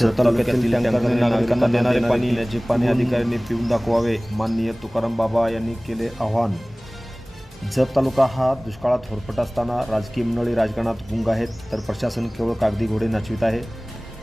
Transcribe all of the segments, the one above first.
जत तालुक्यातील टँकरने नागरिकांना देणारे पाणी पिण्याचे पाणी अधिकाऱ्यांनी पिऊन दाखवावे माननीय तुकाराम बाबा यांनी केले आवाहन. जत तालुका हा दुष्काळात होरपट असताना राजकीय मंडळी राजकारणात गुंग आहेत तर प्रशासन केवळ कागदी घोडे नाचवित आहे.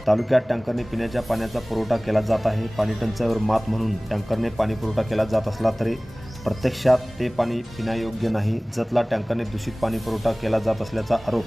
तालुक्यात टँकरने पिण्याच्या पाण्याचा पुरवठा केला जात आहे. पाणी टंचाईवर मात म्हणून टँकरने पाणी पुरवठा केला जात असला तरी प्रत्यक्षात ते पाणी पिण्यायोग्य नाही. जतला टँकरने दूषित पाणी पुरवठा केला जात असल्याचा आरोप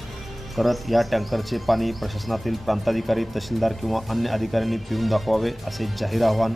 करत या टँकरचे पाणी प्रशासनातील प्रांताधिकारी तहसीलदार किंवा अन्य अधिकाऱ्यांनी पिऊन दाखवावे असे जाहीर आवाहन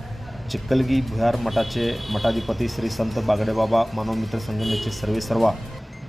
चिक्कलगी भुयार मठाचे मठाधिपती श्री संत बागडेबाबा मानवमित्र संघटनेचे सर्वेसर्वा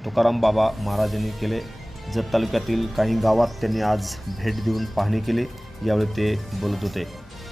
तुकाराम बाबा महाराजांनी केले. जत तालुक्यातील काही गावात त्यांनी आज भेट देऊन पाहणी केली. यावेळी ते बोलत होते.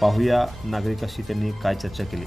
पाहूया नागरिकाशी त्यांनी काय चर्चा केली.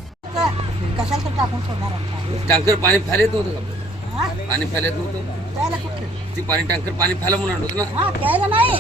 कशाला टाकून टँकर पाणी फॅल येत नव्हतं का? पाणी फॅल येत नव्हतं ती पाणी टँकर पाणी फॅला म्हणून आणत होतं ना हा प्यायला नाही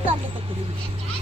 चालले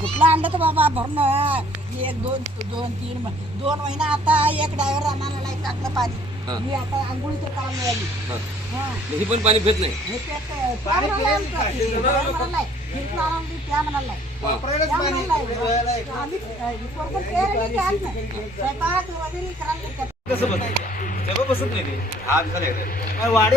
कुठलं आणलं तर बाबा भरणं एक दोन दोन तीन म- दोन महिना आता एक ड्रायव्हर आम्हाला नाही टाकलं हा. पाणी मी आता आंघोळीचं काम मिळाली हा. हा ही पण पाणी फेत नाही हे पेट प्या म्हणाला आमचं. प्या म्हणाला नाही. फिरकून आला प्या म्हणाला नाही. हा. प्या म्हणाला नाही. आम्ही अ, पोरगं प्यायला नाही, प्यायला नाही. स्वयंपाक वगैरे करायला नाही. कसं बसत तेव्हा बसत नाही ते दहा दिवसाला एकदा वाडे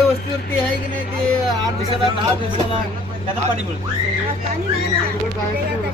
वस्तीवरती आहे की नाही ते आठ दिवसाला दहा दिवसाला त्यांना पाणी मिळतं पाणी नाही ना.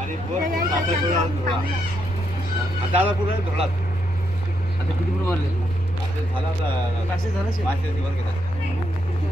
आणि बोर सातारपुरा धुळा आता किती फूट मारले आता झाला आता पाचशे झालं असेल. पाचशे दिवस गेला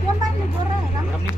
कोण बांधली? आहे? रमणी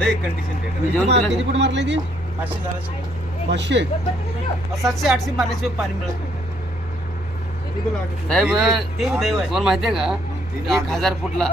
लय कंडिशन मी जेवण केलं किती का? फूट मारले ते पाचशे झाला असेल. पाचशे सातशे आठशे मारल्याशिवाय पाणी मिळत नाही. साहेब ते दैव आहे. तुम्हाला माहितीये का? एक हजार फुटला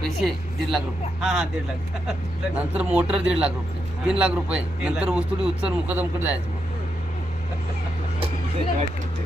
पैसे दीड लाख रुपये. हा हा दीड लाख. नंतर मोटर दीड लाख रुपये. तीन लाख रुपये. तीन नंतर. उस्तुडी उच्चर मुकदमकडे जायचं मग.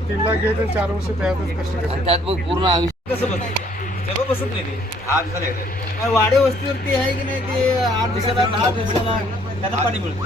तीन लाख घ्यायचं चार वर्ष त्यातच कष्ट करायचे. आणि त्यात मग पूर्ण आयुष्य. कसं बसत तेव्हा बसत नाही ते. वाडे वस्तीवरती आहे की नाही ते? आठ दिवसाला दहा दिवसाला. त्यांना पाणी मिळतं.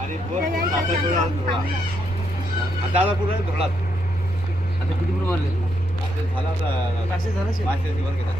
आणि आणि दादापूर धुळात आता किती मारले झाला आता पाचशे झाला पाचशे दिवस गेला.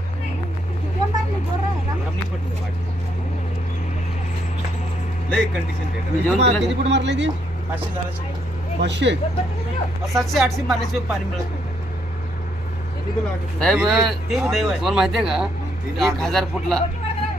लय कंडिशन किती मारले ते? पाचशे झाला असेल. पाचशे? सातशे आठशे मारल्याशिवाय पाणी मिळत नाही. साहेब माहितीये का? एक हजार फुटला.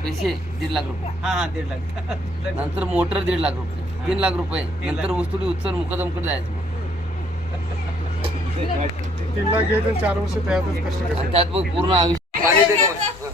पैसे दीड लाख रुपये. हा हा दीड लाख. नंतर मोटर दीड लाख रुपये. तीन लाख रुपये. तीन नंतर लाख. उस्तुडी उच्चर मुकदमकडे जायचं मग. तीन लाख घ्यायचं चार वर्ष त्यातच कष्ट आणि करायचे. त्यात मग पूर्ण आयुष्य पाणी दे का मला?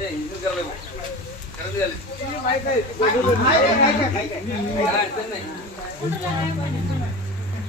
ए,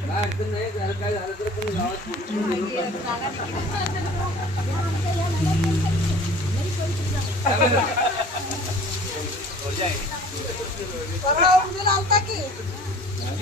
पाणी गावात काय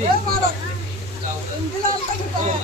हा मारत. उंदीर आलता की परवा?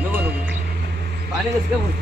नको नको पाणी कसं काय बोल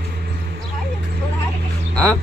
हा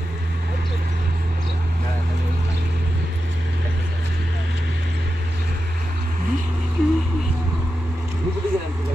मी कुठे गेला तुझा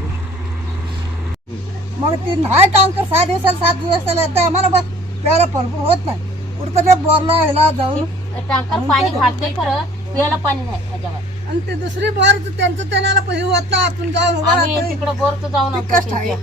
मग ती नाही टँकर सहा दिवसाला सात दिवसाला येतं. आम्हाला बस प्यायला भरपूर होत नाही. कुठं ते बोरला ह्याला जाऊन टँकर पाणी घालते खरं पियाला पाणी नाही अजिबात आणि ते दुसरी बोर त्यांचं त्यांना पैसे होत नाही आपण जाऊन उभा आम्ही. तिकडं बोरचं जाऊन आणतो कष्ट आहे.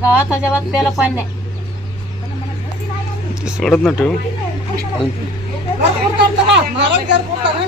गावात अजिबात प्यायला पाणी नाही. सोडत ना ठेव. महाराज ना.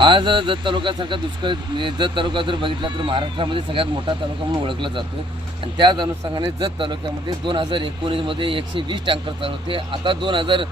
आज जत तालुक्यासारखा दुष्काळ म्हणजे जत तालुका जर बघितला तर महाराष्ट्रामध्ये सगळ्यात मोठा तालुका म्हणून ओळखला जातो आणि त्याच अनुषंगाने जत तालुक्यामध्ये दोन हजार एकोणीसमध्ये एकशे वीस टँकर चालू होते. आता दोन हजार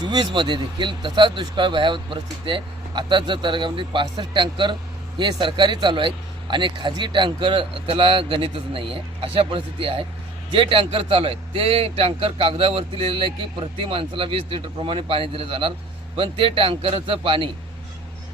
चोवीसमध्ये देखील तसाच दुष्काळ भयावह परिस्थिती आहे. आता जत तालुक्यामध्ये पासष्ट टँकर हे सरकारी चालू आहेत आणि खाजगी टँकर त्याला गणितच नाही आहे अशा परिस्थिती आहे. जे टँकर चालू आहेत ते टँकर कागदावरती लिहिलेलं आहे की प्रति माणसाला वीस लिटरप्रमाणे पाणी दिलं जाणार. पण ते टँकरचं पाणी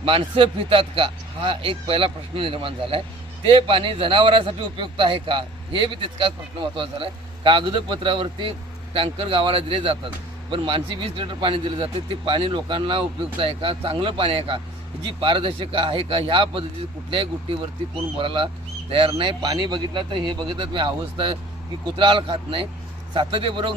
माणसं पितात का? हा एक पहिला प्रश्न निर्माण झाला आहे ते पाणी जनावरांसाठी उपयुक्त आहे का? हे बी तितकाच प्रश्न महत्त्वाचा झाला आहे कागदपत्रावरती टँकर गावाला दिले जातात पण माणसे वीस लिटर पाणी दिले जाते. ते पाणी लोकांना उपयुक्त आहे का? चांगलं पाणी आहे का? जी पारदर्शक आहे का? ह्या पद्धतीची कुठल्याही गोष्टीवरती कोण बोलायला तयार नाही. पाणी बघितलं तर हे बघितलं मी अवस्था की कुत्रा खात नाही. सातत्यपूर्वक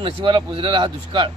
नशिबाला पुजलेला हा दुष्काळ.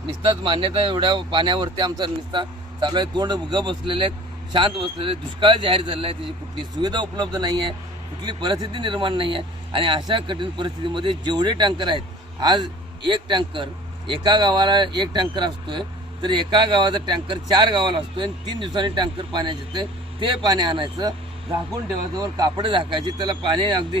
निस्ताच मान्यता एवढ्या पाण्यावरती आमचा निस्ता चालू आहे तोंड ग बसलेले आहेत शांत बसलेले आहेत. दुष्काळ जाहीर झालेला आहे त्याची कुठली सुविधा उपलब्ध नाही आहे कुठली परिस्थिती निर्माण नाही आहे आणि अशा कठीण परिस्थितीमध्ये जेवढे टँकर आहेत आज एक टँकर एका गावाला एक टँकर असतोय तर एका गावाचा टँकर चार गावाला असतोय आणि तीन दिवसांनी टँकर पाण्याचे येते ते पाणी आणायचं झाकून ठेवायचं वर झाकायचे त्याला पाणी अगदी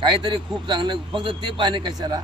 काहीतरी खूप चांगलं फक्त ते पाणी कशाला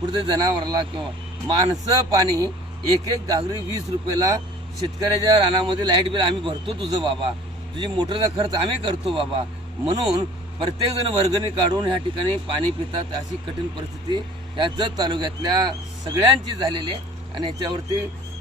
कुठेतरी जनावराला किंवा माणसं पाणी एक एक घागरी वीस रुपयाला शेतकऱ्याच्या रानामध्ये लाइट बिल आम्ही भरतो तुझं बाबा. तुझी मोटरचा खर्च आम्ही करतो बाबा. म्हणून प्रत्येकजण वर्गणी काढून ह्या ठिकाणी पाणी पितात अशी कठीण परिस्थिती या जत तालुक्यातल्या सगळ्यांची झालेली आहे. आणि याच्यावरती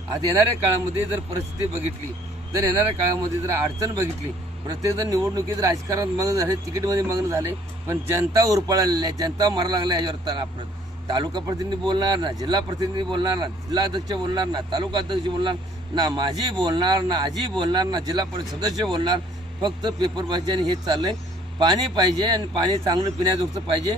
आज येणाऱ्या काळामध्ये जर परिस्थिती बघितली जर येणाऱ्या काळामध्ये जर अडचण बघितली प्रत्येकजण निवडणुकीत राजकारणात मग्न झाले तिकीटमध्ये मग्न झाले पण जनता उरपळालेली आहे जनता मरा लागल्या याच्यावर ताण आपण तालुका प्रतिनिधी बोलणार ना जिल्हा प्रतिनिधी बोलणार ना जिल्हा अध्यक्ष बोलणार ना तालुका अध्यक्ष बोलणार ना माझी बोलणार ना आजी बोलणार ना जिल्हा परिषद सदस्य बोलणार. फक्त पेपर पाहिजे आणि हेच चाललंय. पाणी पाहिजे आणि पाणी चांगलं पिण्याजोगतं पाहिजे.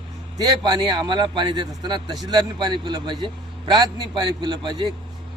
ते पाणी आम्हाला पाणी देत असताना तहसीलदारनी पाणी पिलं पाहिजे प्रांतनी पाणी पिलं पाहिजे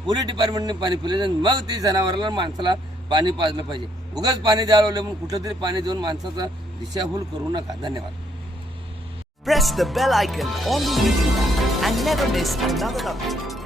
पोलीस डिपार्टमेंटने पाणी पिलं पाहिजे आणि मग ते जनावराला माणसाला पाणी पाजलं पाहिजे. उगाच पाणी द्यायला लावलं म्हणून कुठंतरी पाणी देऊन माणसाचा दिशाभूल करू नका. धन्यवाद. Press the bell icon on the YouTube and never miss another update.